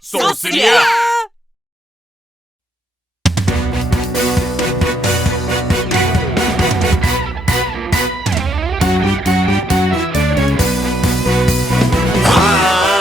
소스리야!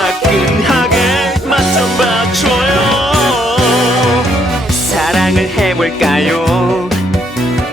화끈하게 맞춰봐줘요. 사랑을 해볼까요?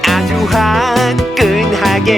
아주 화끈하게.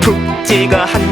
푹 찍어 한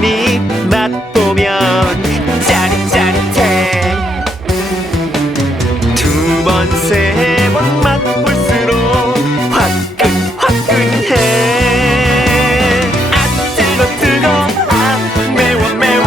번 세 번 맛볼수록 화끈 화끈해. 아 뜨거 뜨거 아 매워 매워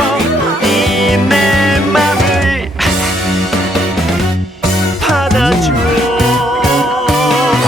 이 내 맘을 받아줘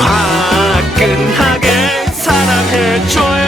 화끈하게 사랑해줘요.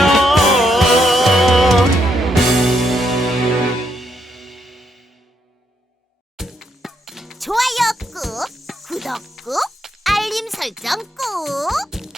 좋아요 꾹, 구독 꾹, 알림 설정 꾹.